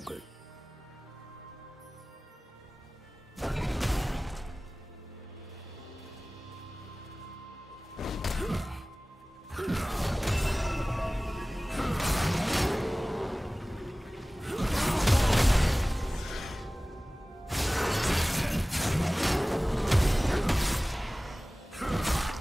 Okay.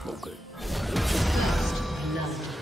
Okay. Your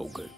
Okay.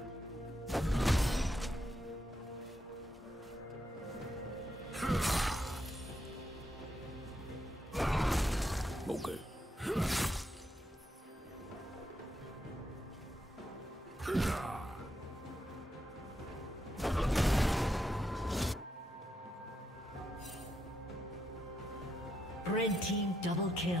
Red team double kill.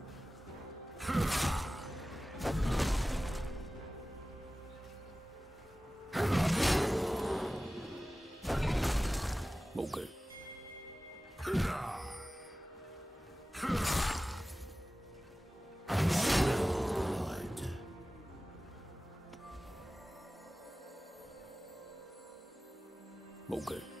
Okay.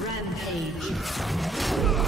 Rampage.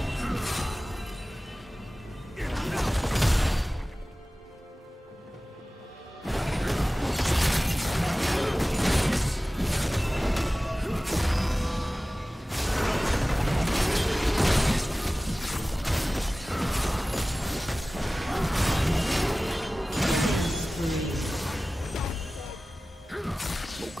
ok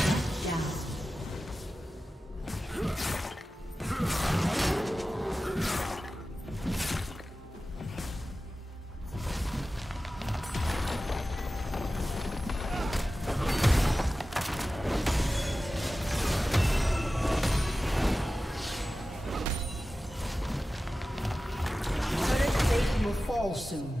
soon.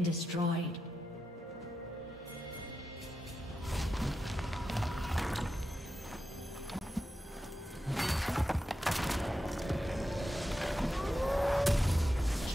been destroyed.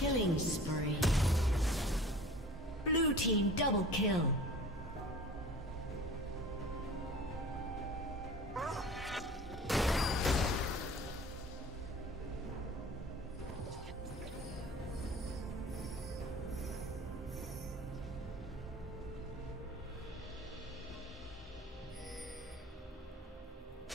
Killing spree. Blue team double kill.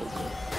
Blue